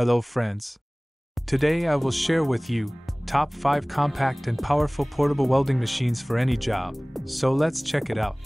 Hello friends. Today I will share with you top 5 compact and powerful portable welding machines for any job. So let's check it out.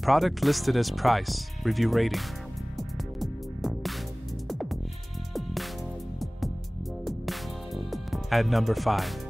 Product listed as price, review rating. At number 5.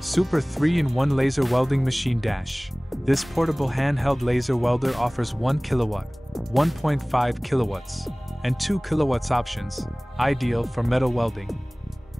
Super 3-in-1 Laser Welding Machine Dash. This portable handheld laser welder offers 1 kilowatt, 1.5 kilowatts, and 2 kilowatts options, ideal for metal welding.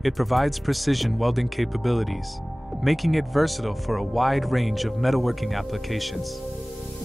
It provides precision welding capabilities, making it versatile for a wide range of metalworking applications.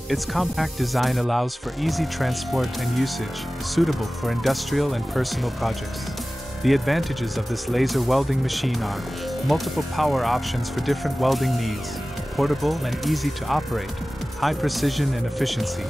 Its compact design allows for easy transport and usage, suitable for industrial and personal projects. The advantages of this laser welding machine are multiple power options for different welding needs, portable and easy to operate, high precision and efficiency.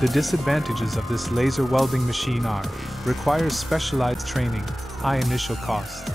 The disadvantages of this laser welding machine are requires specialized training, high initial cost.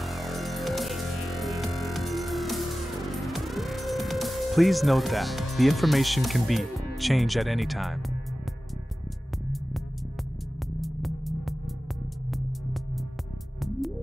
Please note that the information can be changed at any time.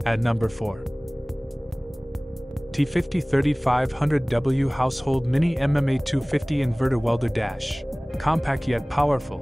At number 4. T50-3500W Household Mini MMA 250 Inverter Welder Dash. Compact yet powerful,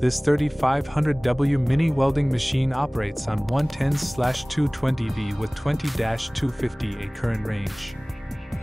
this 3500W mini welding machine operates on 110-220V with 20-250A current range.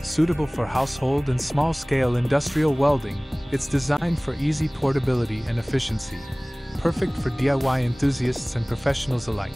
Suitable for household and small-scale industrial welding, it's designed for easy portability and efficiency. Perfect for DIY enthusiasts and professionals alike.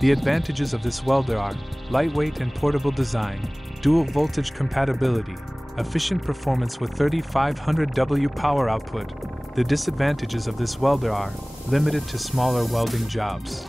The advantages of this welder are lightweight and portable design, dual voltage compatibility, efficient performance with 3500W power output. The disadvantages of this welder are limited to smaller welding jobs.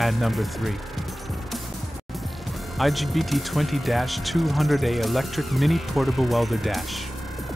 At number 3. IGBT 20-200A Electric Mini Portable Welder Dash.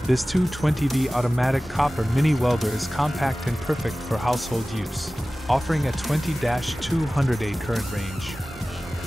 This 220V automatic copper mini welder is compact and perfect for household use, offering a 20-200A current range.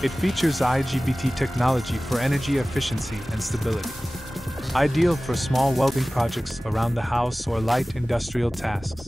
It features IGBT technology for energy efficiency and stability. Ideal for small welding projects around the house or light industrial tasks.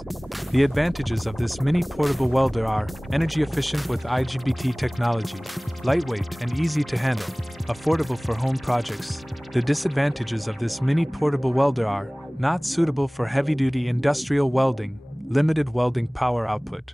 The advantages of this mini portable welder are energy efficient with IGBT technology, lightweight and easy to handle, affordable for home projects, the disadvantages of this mini portable welder are not suitable for heavy duty industrial welding, limited welding power output.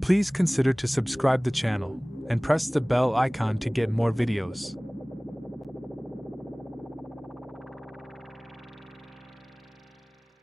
Please consider to subscribe the channel and press the bell icon to get more videos.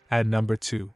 At number 2.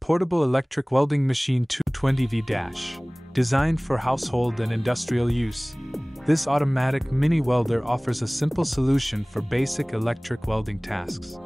Portable Electric Welding Machine 220V Dash. Designed for household and industrial use, this automatic mini welder offers a simple solution for basic electric welding tasks.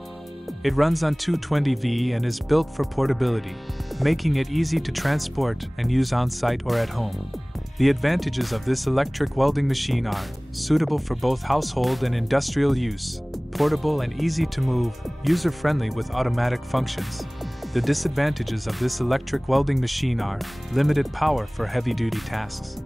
It runs on 220V and is built for portability, making it easy to transport and use on site or at home. The advantages of this electric welding machine are suitable for both household and industrial use, portable and easy to move, user friendly with automatic functions. The disadvantages of this electric welding machine are limited power for heavy duty tasks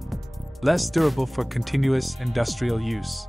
less durable for continuous industrial use.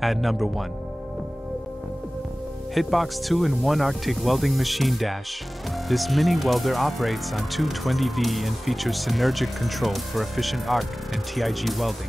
At number 1. Hitbox 2-in-1 Arc TIG Welding Machine Dash. This mini welder operates on 220V and features synergic control for efficient arc and TIG welding.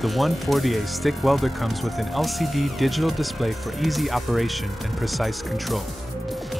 The 140A stick welder comes with an LCD digital display for easy operation and precise control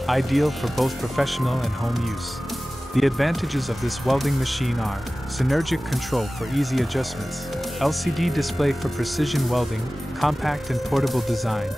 ideal for both professional and home use. The advantages of this welding machine are synergic control for easy adjustments, LCD display for precision welding, compact and portable design.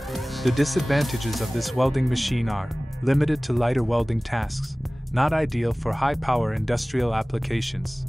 The disadvantages of this welding machine are limited to lighter welding tasks, not ideal for high power industrial applications.